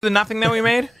the nothing that we made?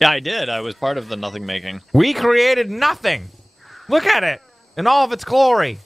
Yeah, I did. I was part of the nothing making. We created nothing. Look at it in all of its glory.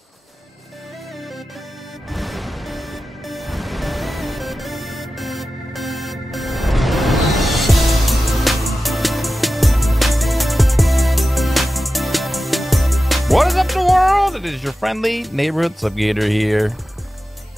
What is up, the world? It is your friendly neighborhood Sl1pg8r here.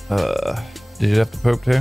Uh, did you have to poop too?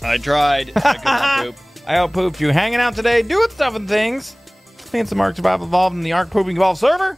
I tried. I could not poop. I out pooped you. Hanging out today, doing stuff and things. Playing some Ark Survival Evolved in the Ark Pooping Evolved server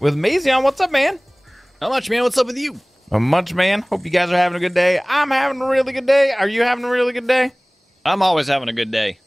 with Mazion. What's up, man? How much, man? What's up with you? A much, man. Hope you guys are having a good day. I'm having a really good day. Are you having a really good day? I'm always having a good day.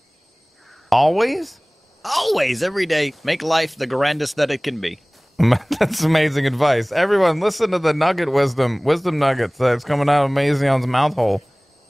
Always? Always, every day. Make life the grandest that it can be. That's amazing advice. Everyone, listen to the nugget wisdom, wisdom nuggets that's coming out of Mazion's mouth hole.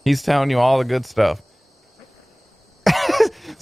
He's telling you all the good stuff.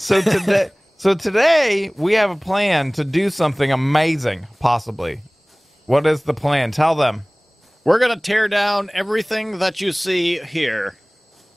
So today, so today we have a plan to do something amazing, possibly. What is the plan? Tell them. We're gonna tear down everything that you see here,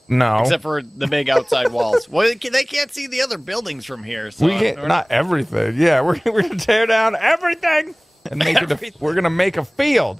No, except for the big outside walls. Well, they can't- see the other buildings from here. So we can't. get not everything. Yeah, we're we're gonna tear down everything and make it. A, Everything. we're gonna make a field.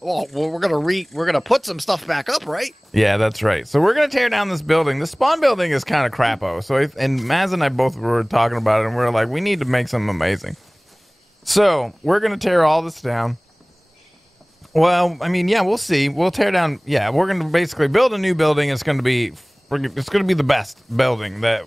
Well, we're gonna re we're gonna put some stuff back up, right? Yeah, that's right. So we're gonna tear down this building. The spawn building is kind of crapo. So if, and Maz and I both were talking about it, and we are like, we need to make something amazing. So we're gonna tear all this down. Well, I mean, yeah, we'll see. We'll tear down. Yeah, we're gonna basically build a new building. It's gonna be, it's gonna be the best building that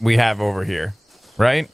we have over here, right?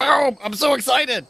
Oh, I'm so excited!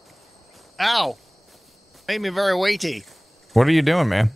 Ow, made me very weighty. What are you doing, man?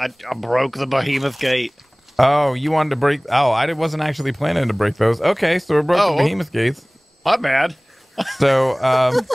I, I broke the behemoth gate. Oh, you wanted to break? Oh, I wasn't actually planning to break those. Okay, so we broke Oh. the behemoth gates. My bad. So, um,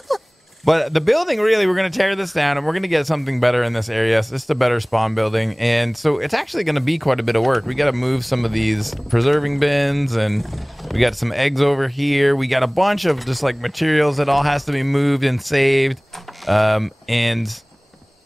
but the building really, we're going to tear this down and we're going to get something better in this area. So it's a better spawn building, and so it's actually going to be quite a bit of work. We got to move some of these preserving bins, and we got some eggs over here. We got a bunch of just like materials that all has to be moved and saved, um, and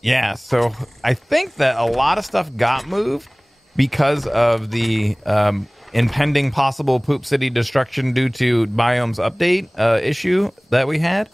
yeah. So I think that a lot of stuff got moved because of the um, impending possible Poop City destruction due to Biome's update uh, issue that we had.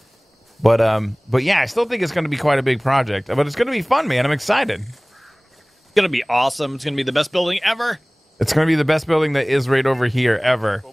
But um, but yeah, I still think it's going to be quite a big project. But it's going to be fun, man. I'm excited. It's gonna be awesome. It's gonna be the best building ever. It's going to be the best building that is right over here ever.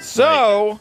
So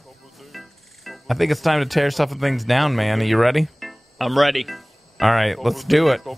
I think it's time to tear stuff and things down, man. Are you ready? I'm ready. All right, let's do it. Roar.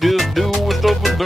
Just do what stuff and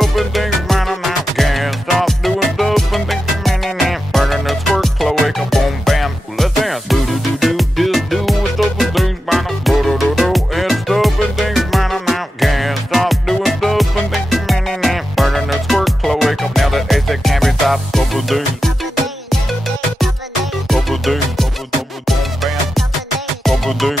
Things.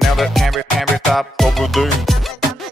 Now that can't be, can't be stopped. Things.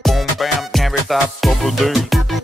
Boom, bam, can't be stopped. Couple things. Boom,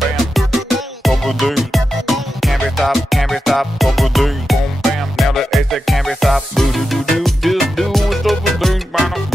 bam. Things. Can't be stopped, can't be stopped. Things. Boom, bam. Now that ace that can't be stopped. Boo doo doo doo. Just do what stuff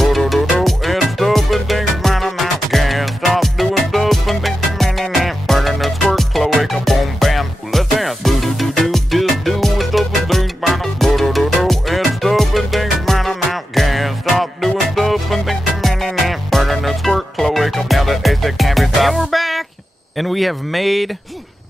and we have made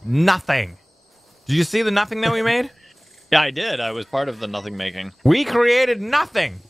nothing. Did you see the nothing that we made? Yeah, I did. I was part of the nothing making. We created nothing.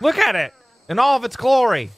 Look at it in all of its glory.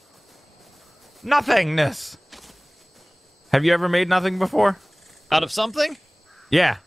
Nothingness. Have you ever made nothing before? Out of something? Yeah,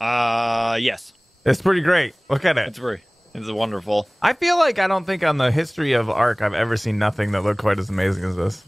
Uh, yes. it's pretty great. Look at it. It's it. very, it's wonderful. I feel like I don't think on the history of Ark I've ever seen nothing that looked quite as amazing as this.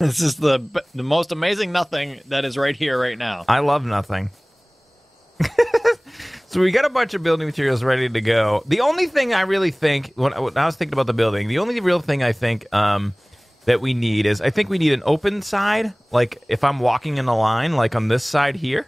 This is the the most amazing nothing that is right here, right now. I love nothing. so we got a bunch of building materials ready to go. The only thing I really think when, when I was thinking about the building, the only real thing I think um, that we need is I think we need an open side. Like if I'm walking in a line, like on this side here,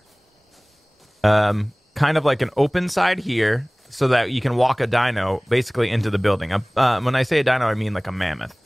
um, kind of like an open side here so that you can walk a dino basically into the building. Uh, when I say a dino, I mean like a mammoth.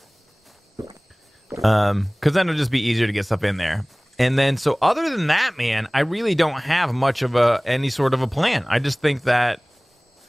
Um, because then it'll just be easier to get stuff in there. And then, so other than that, man, I really don't have much of a any sort of a plan. I just think that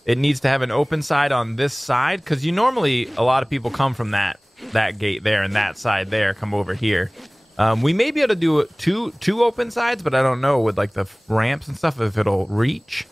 it needs to have an open side on this side because you normally a lot of people come from that that gate there and that side there come over here. Um, we may be able to do two two open sides, but I don't know with like the ramps and stuff if it'll reach.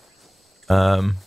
Um,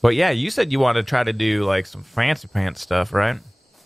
but yeah, you said you want to try to do like some fancy pants stuff, right?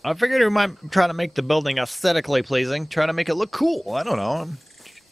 I figured we might try to make the building aesthetically pleasing, try to make it look cool. I don't know.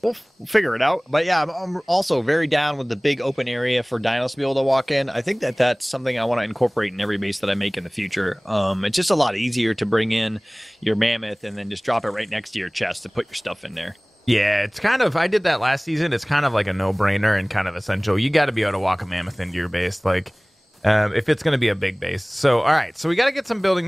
We'll f- figure it out. But yeah, I'm, I'm also very down with the big open area for dinos to be able to walk in. I think that that's something I want to incorporate in every base that I make in the future. Um, it's just a lot easier to bring in your mammoth and then just drop it right next to your chest to put your stuff in there. Yeah, it's kind of. I did that last season. It's kind of like a no brainer and kind of essential. You got to be able to walk a mammoth into your base, like um, if it's going to be a big base. So, all right, so we got to get some building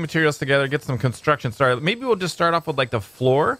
materials together, get some construction started. Maybe we'll just start off with like the floor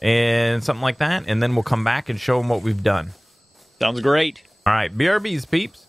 and something like that, and then we'll come back and show them what we've done. Sounds great. All right, BRB's peeps.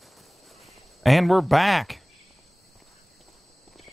And we're back.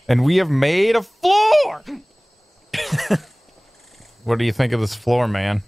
And we have made a floor. What do you think of this floor, man?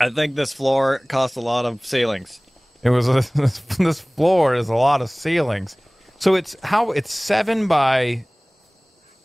I think this floor cost a lot of ceilings. It was a, this, this floor is a lot of ceilings. So it's how it's seven by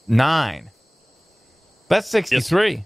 nine. That's sixty-three.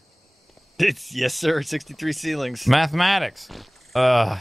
It's yes, sir. Sixty-three ceilings. Mathematics. Uh,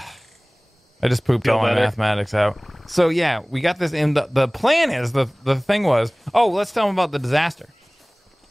I just pooped Feel all my mathematics out. So yeah, we got this. And the, the plan is the the thing was. Oh, let's tell them about the disaster.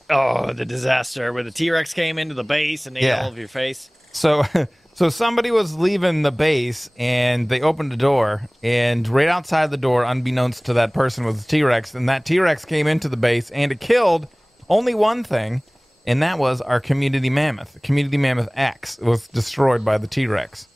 Oh, the disaster where the T Rex came into the base and ate Yeah. all of your face. So so somebody was leaving the base and they opened the door and right outside the door, unbeknownst to that person, was a T Rex, and that T Rex came into the base and it killed only one thing, and that was our community mammoth. Community mammoth X was destroyed by the T Rex.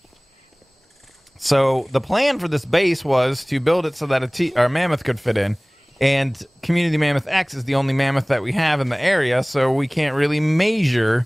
So the plan for this base was to build it so that a T a mammoth could fit in. And Community Mammoth X is the only mammoth that we have in the area, so we can't really measure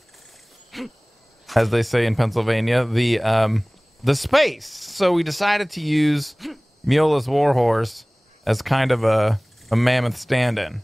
as they say in Pennsylvania, the um, the space. So we decided to use Mueller's Warhorse as kind of a, a mammoth stand-in.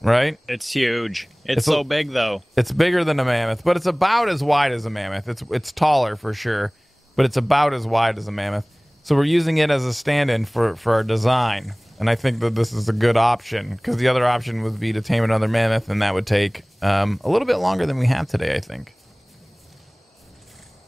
Right? It's huge. It's, It's a- so big though. It's bigger than a mammoth, but it's about as wide as a mammoth. It's it's taller for sure, but it's about as wide as a mammoth. So we're using it as a stand-in for for our design, and I think that this is a good option because the other option would be to tame another mammoth, and that would take um, a little bit longer than we have today. I think.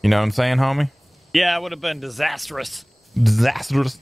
You know what I'm saying, homie? Yeah, it would have been disastrous. disastrous.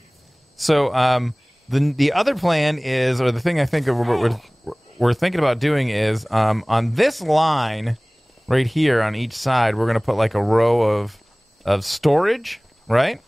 So um, the the other plan is, or the thing I think we're, we're, we're thinking about doing is um, on this line right here on each side, we're gonna put like a row of of storage, right?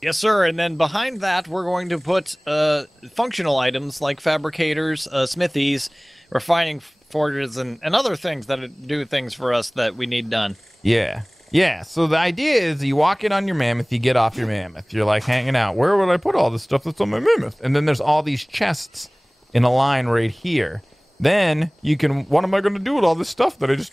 Yes, sir. And then behind that, we're going to put uh, functional items like fabricators, uh, smithies, refining forges, and, and other things that do things for us that we need done. Yeah. Yeah. So the idea is you walk in on your mammoth, you get off your mammoth. You're like hanging out. Where would I put all this stuff that's on my mammoth? And then there's all these chests in a line right here. Then you can, what am I going to do with all this stuff that I just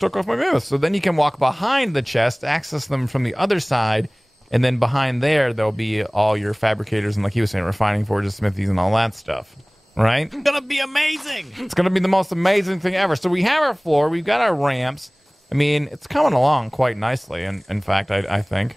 took off my mammoth? So then you can walk behind the chest, access them from the other side. And then behind there, there'll be all your fabricators and, like he was saying, refining forges, smithies, and all that stuff. Right? It's gonna be amazing. It's going to be the most amazing thing ever. So we have our floor, we've got our ramps. I mean, it's coming along quite nicely. In, in fact, I, I think.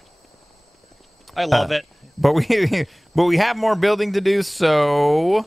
I love uh, it. But we but we have more building to do, so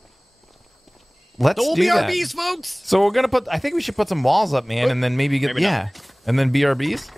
let's old do BRBs, that. folks. So we're gonna put. I think we should put some walls up, man, and then maybe get Maybe not. yeah, and then BRBs,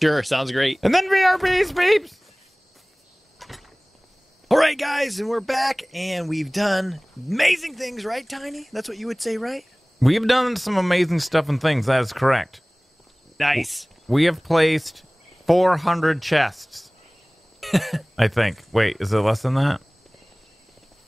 Sure, sounds great. and then BRBs, peeps. All right, guys, and we're back, and we've done amazing things, right, Tiny? That's what you would say, right? We've done some amazing stuff and things. That is correct. Nice. We have placed 400 chests. I think. Wait, is it less than that?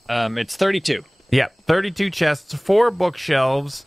Um, it's 32. Yeah, 32 chests, four bookshelves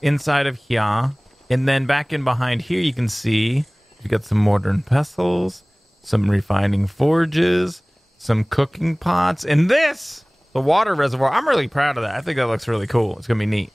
inside of here. And then back in behind here, you can see we got some mortar pestles, some refining forges, some cooking pots, and this, the water reservoir. I'm really proud of that. I think that looks really cool. It's going to be neat.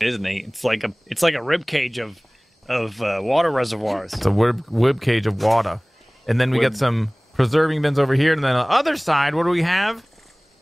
Isn't it? It's like a it's like a rib cage of of uh, water reservoirs. It's a rib, wib cage of water. And then we got Wib- some preserving bins over here, and then on the other side, what do we have?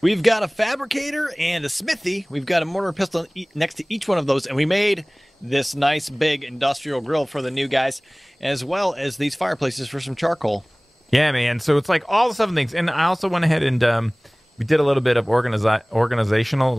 We've got a fabricator and a smithy. We've got a mortar pestle e- next to each one of those, and we made this nice big industrial grill for the new guys, as well as these fireplaces for some charcoal. Yeah, man. So it's like all the seven things, and I also went ahead and um, we did a little bit of organizi- organizational.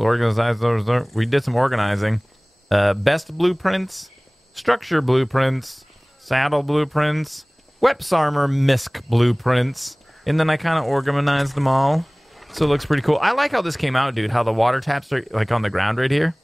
We did some organizing. Uh, best blueprints, structure blueprints, saddle blueprints, Weps armor misc blueprints, and then I kind of organized them all. So it looks pretty cool. I like how this came out, dude. How the water taps are like on the ground right here.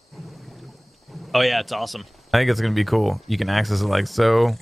Oh yeah, it's awesome. I think it's gonna be cool. You can access it like so.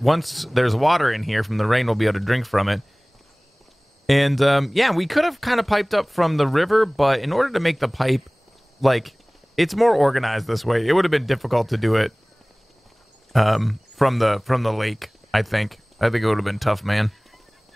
Once there's water in here from the rain, we'll be able to drink from it. And um, yeah, we could have kind of piped up from the river, but in order to make the pipe, like, it's more organized this way. It would have been difficult to do it um, from the from the lake. I think. I think it would have been tough, man.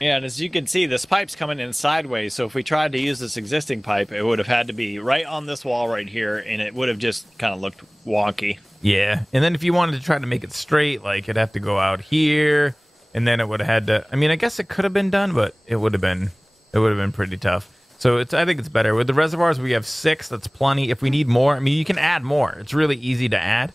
Yeah, and as you can see, this pipe's coming in sideways. So if we tried to use this existing pipe, it would have had to be right on this wall right here, and it would have just kind of looked wonky. Yeah, and then if you wanted to try to make it straight, like it'd have to go out here, and then it would have had to. I mean, I guess it could have been done, but it would have been it would have been pretty tough. So it's I think it's better with the reservoirs. We have six. That's plenty. If we need more, I mean, you can add more. It's really easy to add.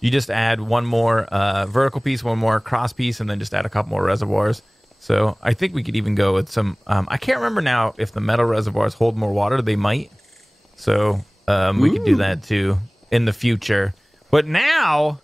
You just add one more uh, vertical piece, one more cross piece, and then just add a couple more reservoirs. So I think we could even go with some. Um, I can't remember now if the metal reservoirs hold more water. They might. So um, we could do that too in the future. But now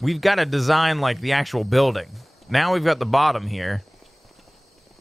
we've got to design like the actual building. Now we've got the bottom here.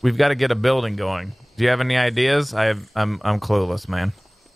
We've got to get a building going. Do you have any ideas? I have. I'm I'm clueless, man.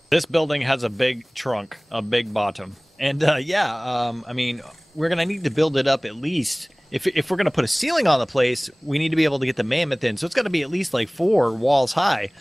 This building has a big trunk, a big bottom, and uh, yeah, um, I mean, we're gonna need to build it up at least. If if we're gonna put a ceiling on the place, we need to be able to get the mammoth in. So it's got to be at least like four walls high.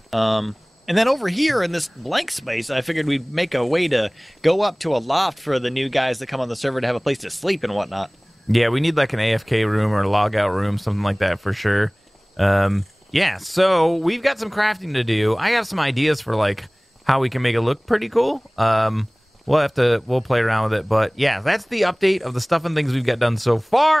Um, and then over here in this blank space, I figured we'd make a way to go up to a loft for the new guys that come on the server to have a place to sleep and whatnot. Yeah, we need like an AFK room or a log out room, something like that for sure. Um, yeah, so we've got some crafting to do. I have some ideas for like how we can make it look pretty cool. Um, we'll have to we'll play around with it, but yeah, that's the update of the stuff and things we've got done so far.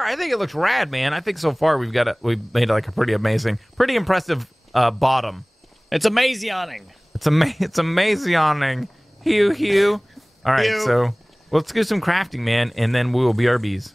I think it looks rad, man. I think so far we've got a, we've made like a pretty amazing, pretty impressive uh, bottom. It's amazing. It's ama- it's amazing. Hugh, Hugh. All right, Hugh. so let's do some crafting, man, and then we will BRBs.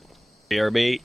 BRB.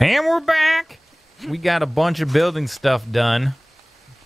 And we're back. We got a bunch of building stuff done.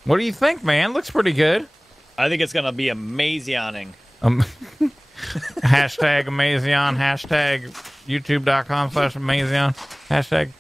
What do you think, man? Looks pretty good. I think it's gonna be amazing. Um, hashtag Amazion, hashtag youtube.com slash Amazion, hashtag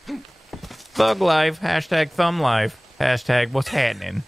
thug life, hashtag thumb life, hashtag what's happening.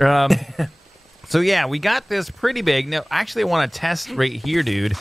Um, so yeah, we got this pretty big. Now, actually, I want to test right here, dude,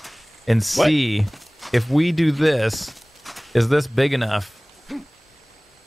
and see if we do this. Is this big enough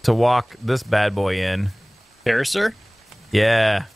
to walk this bad boy in? Parasaur? Yeah.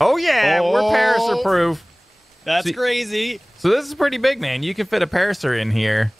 Oh yeah, we're Oh. Parasaur proof. That's See- crazy. So this is pretty big, man. You can fit a Parasaur in here.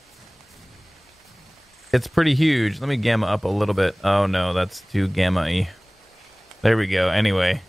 It's pretty huge. Let me gamma up a little bit. Oh no, that's too gamma-y. There we go. Anyway.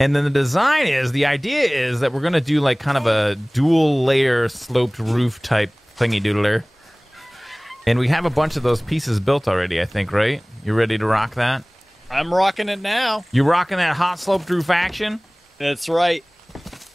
And then the design is, the idea is that we're going to do like kind of a dual layer sloped roof type thingy doodler. And we have a bunch of those pieces built already, I think, right? You ready to rock that? I'm rocking it now. You rocking that hot sloped roof action? That's right.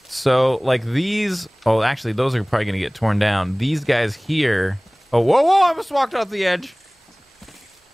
So, like these. Oh, actually, those are probably going to get torn down. These guys here. Oh, whoa, whoa! I almost walked off the edge.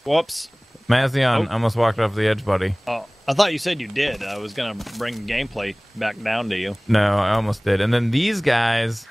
Whoops. Mazion, Oh. I almost walked off the edge, buddy. Oh, I thought you said you did. I was gonna bring gameplay back down to you. No, I almost did. And then these guys,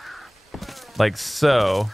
like so.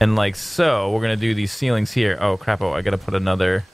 And like so, we're going to do these ceilings here. Oh, crap. Oh, I got to put another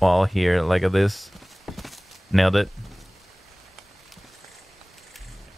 wall here, like this. Nailed it.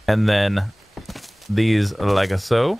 And then these like a so.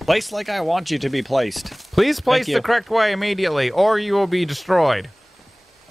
Place like I want you to be placed. Please place the correct way immediately, or you will be destroyed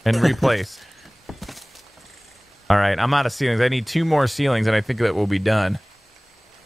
and replaced. All right, I'm out of ceilings. I need two more ceilings, and I think that will be done.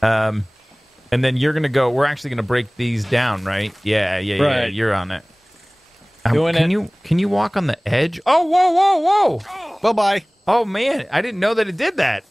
Um, and then you're gonna go. We're actually gonna break these down, right? Yeah, yeah, yeah. Right. You're on it. Um, Doing can it. you can you walk on the edge? Oh, whoa, whoa, whoa! Bye bye. Oh man, I didn't know that it did that.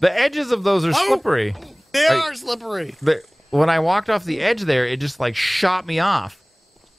The edges of those are Oh. slippery. They Hey. are slippery. The, when I walked off the edge there, it just like shot me off.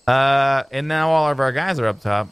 Uh, and now all of our guys are up top.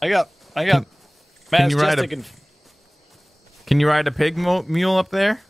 I got, I got. can you ride a- and Can you ride a pig mu- mule up there?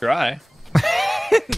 dry.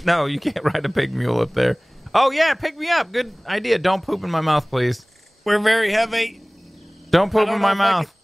No, you can't ride a pig mule up there. Oh yeah, pick me up. Good idea. Don't poop in my mouth, please. We're very heavy. Don't poop don't in my if I mouth.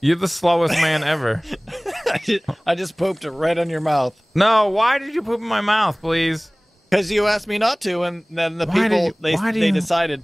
You're the slowest man ever. I just, I just pooped it right on your mouth No, why did you poop in my mouth, please? because you asked me not to, and then the Why people you- they they you- decided.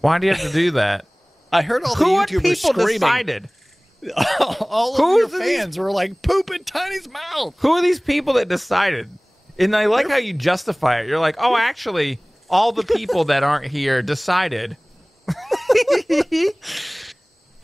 Why do you have to do that? I heard all the Who YouTubers people screaming. decided? all of Who your are these- fans were like, "Poop in Tiny's mouth." Who are these people that decided? And I like how you justify it. You're like, oh, actually, all the people that aren't here decided.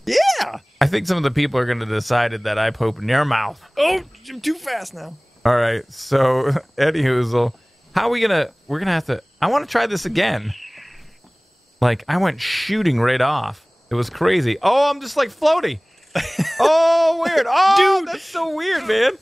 Yeah. I think some of the people are going to decided that I poop in your mouth. Oh, I'm too fast now. All right, so Eddie Hoozle, how are we gonna? We're gonna have to. I want to try this again. Like I went shooting right off. It was crazy. Oh, I'm just like floaty. oh, weird. Oh, Dude. that's so weird, man.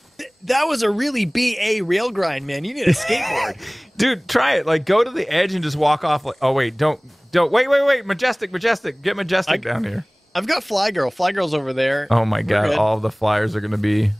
That was a really BA rail grind, man. You need a skateboard. Dude, try it. Like go to the edge and just walk off. Like, oh wait, don't, don't. Wait, wait, wait. Majestic, majestic. Get majestic I- down here. I've got Fly Girl. Fly Girl's over there. Oh my We're god, good. all the flyers are gonna be.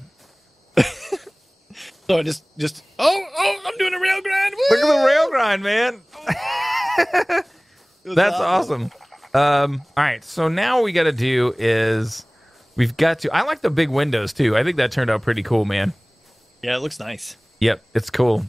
So I just, just. Oh, oh, I'm doing a rail grind. Woo! Look at the rail grind, man. That's awesome. Um, all right, so now what we got to do is we've got to. I like the big windows too. I think that turned out pretty cool, man. Yeah, it looks nice. Yep, it's cool.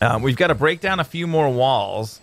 Um, we've got to break down a few more walls.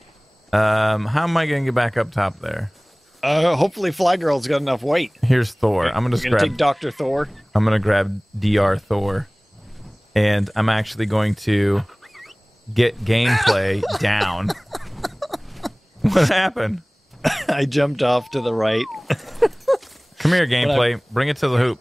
Um, how am I going to get back up top there? Uh, hopefully, Fly Girl's got enough weight. Here's Thor. I'm gonna just grab. take Doctor Thor. I'm gonna grab Dr. Thor, and I'm actually going to get gameplay down. What happened? I jumped off to the right. Come here, gameplay. Bring it to the hoop.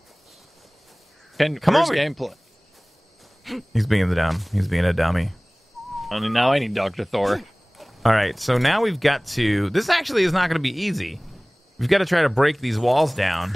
Can, Come over gameplay? He's being the dumb. He's being a dummy. Only now I need Doctor Thor. All right, so now we've got to. This actually is not going to be easy. We've got to try to break these walls down.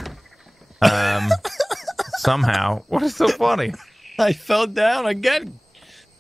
Um, somehow. What is so funny? I fell down again.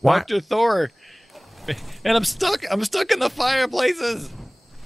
Why- Doctor Thor, and I'm stuck. I'm stuck in the fireplaces.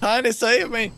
Trying to save me.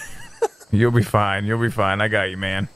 You'll be fine. You'll be fine. I got you, man.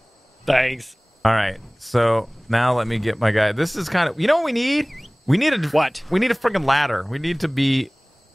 Thanks. All right, so now let me get my guy. This is kind of. You know what we need? We need a What? We need a freaking ladder. We need to be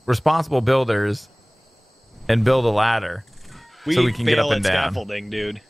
responsible builders and build a ladder. We, So we can get up and down. scaffolding, dude.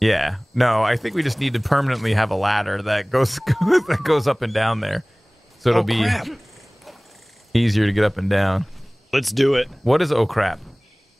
Yeah. No, I think we just need to permanently have a ladder that goes that goes up and down there, so it'll Oh, be crap. easier to get up and down. Let's do it. What is oh crap?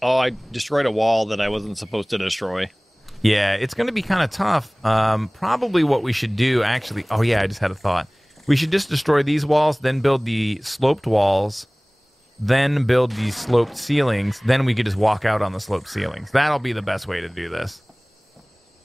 Oh, I destroyed a wall that I wasn't supposed to destroy. Yeah, it's going to be kind of tough. Um, probably what we should do, actually. Oh yeah, I just had a thought. We should just destroy these walls, then build the sloped walls, then build these sloped ceilings. Then we could just walk out on the sloped ceilings. That'll be the best way to do this.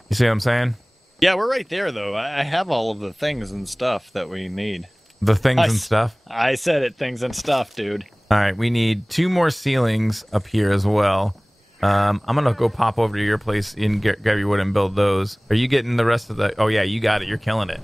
You see what I'm saying? Yeah, we're right there, though. I have all of the things and stuff that we need. The things I and stuff. I said it, things and stuff, dude. All right, we need two more ceilings up here as well. Um, I'm gonna go pop over to your place in Gar- Garywood and build those. Are you getting the rest of the? Oh yeah, you got it. You're killing it.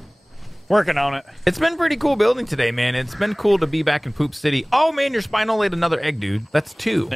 Working on it. It's been pretty cool building today, man. It's been cool to be back in Poop City. Oh man, your Spino laid another egg, dude. That's two.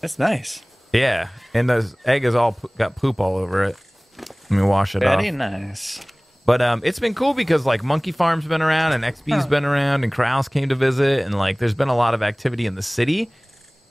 That's nice. Yeah, and the egg is all got poop all over it. Let me wash it Very off. nice. But um, it's been cool because like Monkey Farm's been around and XP's been around and Kraus came to visit and like there's been a lot of activity in the city,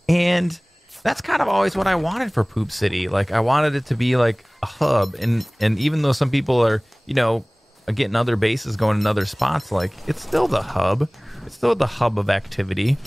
and that's kind of always what I wanted for Poop City. Like I wanted it to be like a hub, and and even though some people are you know getting other bases going in other spots, like it's still the hub. It's still the hub of activity.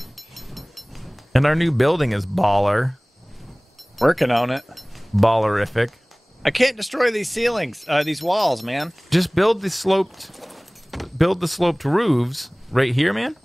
And our new building is baller, Working on it. ballerific. I can't destroy these ceilings, uh, these walls, man. Just build the sloped, build the sloped roofs right here, man.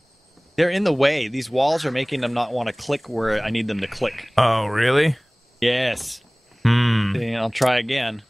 They're in the way. These walls are making them not want to click where I need them to click. Oh, really? Yes. Hmm. I'll try again.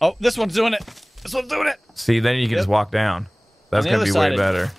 Oh, this one's doing it. This one's doing it. See, then you can Yep. just walk down. That's On gonna be way it- better.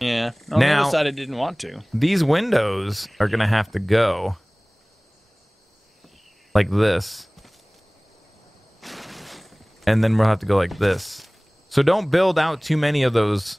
Yeah. On Now- the other side, I didn't want to. These windows are gonna have to go like this, and then we'll have to go like this. So don't build out too many of those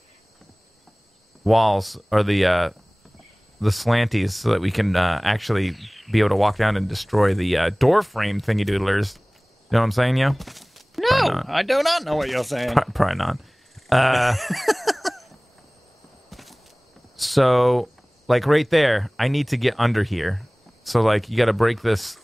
walls or the uh, the slanties so that we can uh, actually be able to walk down and destroy the uh, door frame thingy doodlers. You know what I'm saying, yo? No. I do not know what you're saying. Pro- Probably not. Uh, so, like right there, I need to get under here. So, like, you got to break this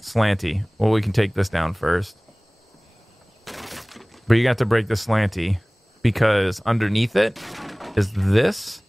slanty. Well, we can take this down first. But you got to break the slanty because underneath it is this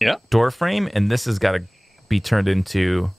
Yeah, door frame, and this has got to be turned into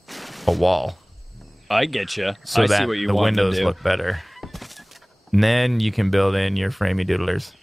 a wall I get you. so I that see what you the want windows to do. look better. And then you can build in your framey doodlers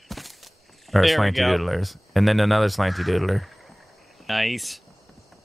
or There slanty doodlers, and then another slanty doodler. Nice.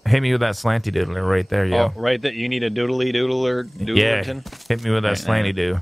Hit me with that slanty doodler right there, yo. Oh, right. That you need a doodly doodler yeah, hit me with that Right, slanty do.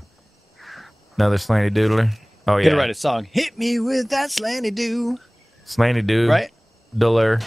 Another slanty doodler. Oh yeah, Gotta write a song. Hit me with that slanty do. slanty do. Right. Doodler.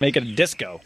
Make it a disco.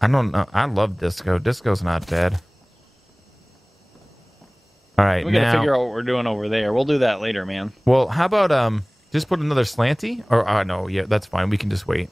I don't know. I love disco. Disco's not bad. All right, We gotta now. figure out what we're doing over there. We'll do that later, man. Well, how about um, just put another slanty? Or uh, no, yeah, that's fine. We can just wait.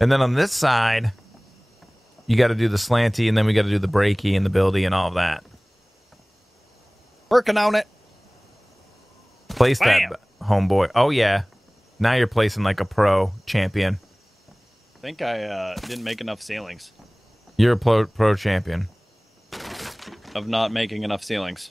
And then on this side, you got to do the slanty, and then we got to do the breaky and the buildy and all of that. Working on it. Place Bam. that homeboy. Oh yeah, now you're placing like a pro champion. I think I uh, didn't make enough ceilings. You're a pro, pro champion. Of not making enough ceilings.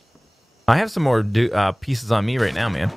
I have some more do, uh, pieces on me right now, man.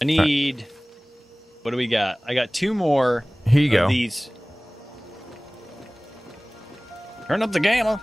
I need. What do we got? I got two more. Here you of go. These. Turn up the gamma.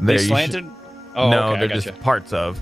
There, They slanted. should- Oh, no, okay, they're gotcha. just parts of.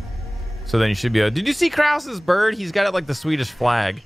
So then you should be able. Did you see Krause's bird? He's got it like the Swedish flag.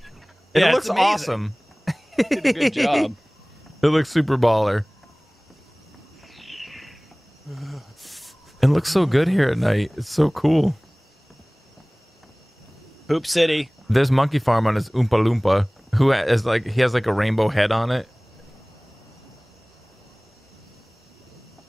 It Yeah, looks awesome. Did a good job. It looks super baller. It looks so good here at night. It's so cool. Poop City. There's Monkey Farm on his Oompa Loompa, who has like he has like a rainbow head on it.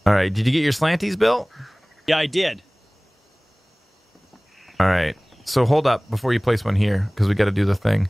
All right, did you get your slanties built? Yeah, I did. All right, so hold up before you place one here because we got to do the thing.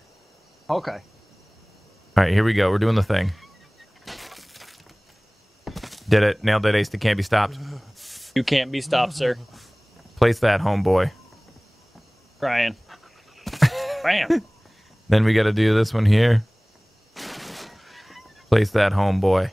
Okay. All right, here we go. We're doing the thing. Did it? Nailed it, Ace. It can't be stopped. You can't be stopped, sir. Place that, homeboy. Crying. Bam. Then we got to do this one here. Place that, homeboy.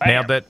Bam. Nailed it.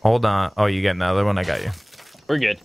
Hold on. Oh, you got another one? I got you. We're good.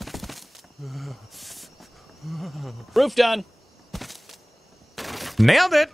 Roof done. Nailed it.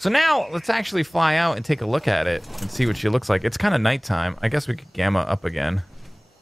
So now let's actually fly out and take a look at it and see what she looks like. It's kind of nighttime. I guess we could gamma up again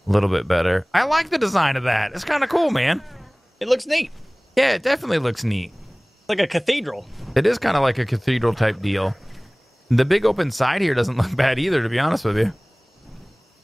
a little bit better. I like the design of that. It's kind of cool, man. It looks neat. Yeah, it definitely looks neat. Like a cathedral. It is kind of like a cathedral type deal. The big open side here doesn't look bad either, to be honest with you.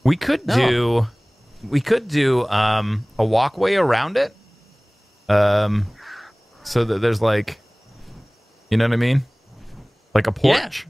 We could No. do, we could do um, a walkway around it, um, so that there's like, you know what I mean, like a porch.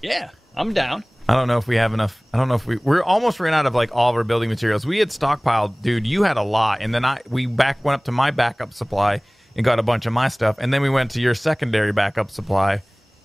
Yeah, I'm down. I don't know if we have enough. I don't know if we we're almost ran out of like all of our building materials. We had stockpiled, dude. You had a lot, and then I we back went up to my backup supply and got a bunch of my stuff, and then we went to your secondary backup supply,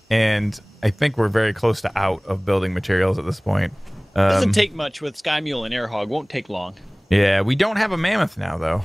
and I think we're very close to out of building materials at this point. Doesn't Um, take much with Sky Mule and Air Hog. Won't take long. yeah, we don't have a mammoth now though.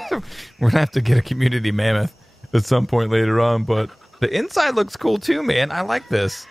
we're gonna have to get a community mammoth at some point later on, but the inside looks cool too, man. I like this.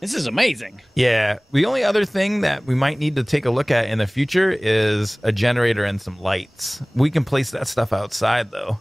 This is amazing. Yeah. The only other thing that we might need to take a look at in the future is a generator and some lights. We can place that stuff outside though.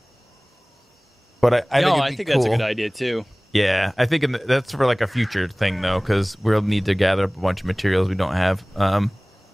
But I, I no, think, I think that's a good idea too. Yeah, I think in the, that's for like a future thing though, because we'll need to gather up a bunch of materials we don't have. Um,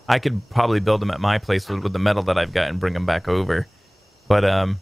I could probably build them at my place with, with the metal that I've got and bring them back over. But um,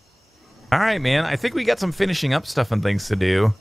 all right, man. I think we got some finishing up stuff and things to do,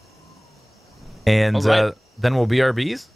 and All right. uh, then we'll BRBs.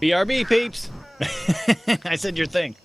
BRB peeps. I said your thing.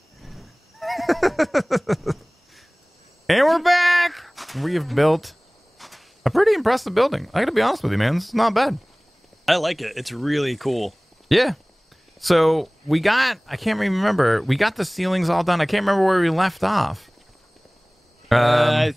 And we're back. We have built a pretty impressive building. I got to be honest with you, man. It's not bad. I like it. It's really cool. Yeah. So we got, I can't remember, we got the ceilings all done. I can't remember where we left off. Um, uh,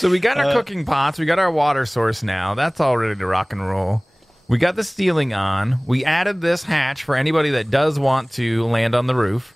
So we got our Uh, cooking pots, we got our water source now. That's all ready to rock and roll. We got the ceiling on. We added this hatch for anybody that does want to land on the roof.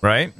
Right?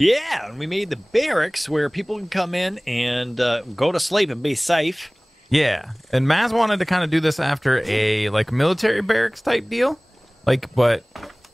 Yeah, and we made the barracks where people can come in and uh, go to sleep and be safe. Yeah. And Maz wanted to kind of do this after a like military barracks type deal. Like but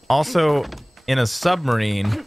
also in a submarine.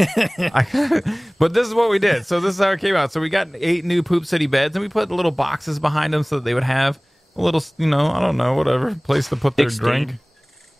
I- but this is what we did. So this is how it came out. So we got eight new Poop City beds, and we put little boxes behind them so that they would have a little, you know, I don't know, whatever place to put their 16. drink.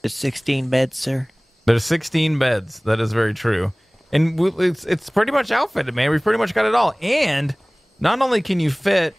There's 16 beds, sir. There's 16 beds. That is very true, and we, it's it's pretty much outfitted, man. We've pretty much got it all. And not only can you fit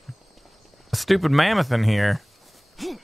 a stupid mammoth in here, you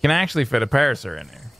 can actually fit a parasaur in there.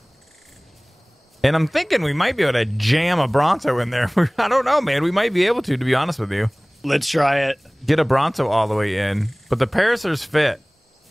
And I'm thinking we might be able to jam a Bronto in there. I don't know, man. We might be able to, to be honest with you. Let's try it. Get a Bronto all the way in, but the parasaurs fit.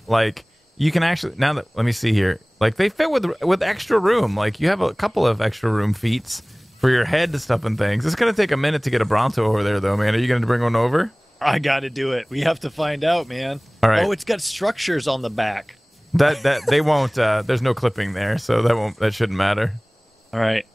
Like you can actually now that let me see here. Like they fit with with extra room. Like you have a couple of extra room feats for your head to stuff and things. It's gonna take a minute to get a Bronto over there, though, man. Are you gonna bring one over? I got to do it. We have to find out, man. All right. Oh, it's got structures on the back. That that they won't. Uh, there's no clipping there, so that won't. That shouldn't matter. All right.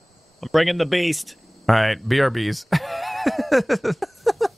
I'm bringing the beast. All right, BRBs.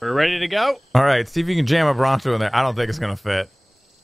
We're ready to go? all right, see if you can jam a Bronto in there. I don't think it's gonna fit.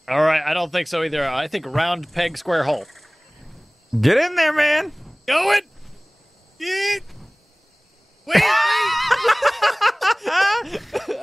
All right. I don't think so either. I think round peg, square hole. Get in there, man. Going. Yeah. Wait. wait.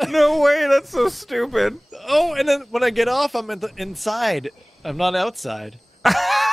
No way. That's so stupid. oh, and then when I get off, I'm in the, inside. I'm not outside.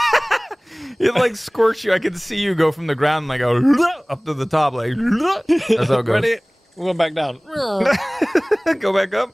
It like squirts you. I can see you go from the ground like go up to the top, like that's how it goes. Ready? We're going back down. go back up.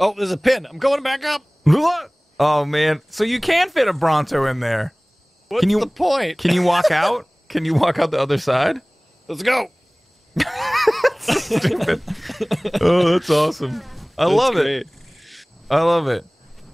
oh, there's a pin. I'm going back up. Oh man! So you can fit a Bronto in there. What's Can you- the point? Can you walk out? Can you walk out the other side? Let's go. Stupid. oh, that's awesome. I love it. I love it.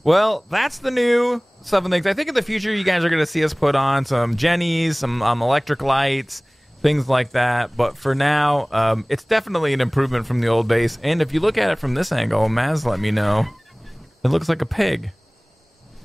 Well, that's the new seven things. I think in the future you guys are going to see us put on some Jennies, some um, electric lights, things like that. But for now, um, it's definitely an improvement from the old base. And if you look at it from this angle, Maz let me know, it looks like a pig.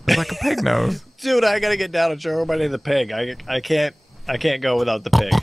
It's like a pig nose. Dude, I gotta get down and show everybody the pig. I, I can't I can't go without the pig.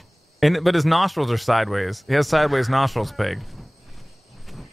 And but his nostrils are sideways. He has sideways nostrils, pig.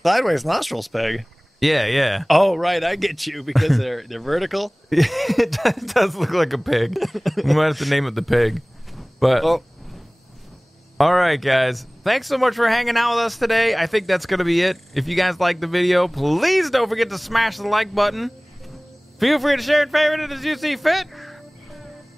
Sideways nostrils pig. Yeah, yeah. Oh right, I get you because they're they're vertical. it does, look like a pig. we might have to name it the pig. But Oh, all right, guys. Thanks so much for hanging out with us today. I think that's going to be it. If you guys like the video, please don't forget to smash the like button. Feel free to share and favorite it as you see fit.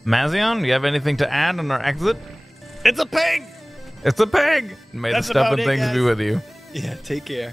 Mazion, do you have anything to add on our exit? it's a pig. It's a pig. May That's the stuff and it, things guys. be with you. Yeah, take care.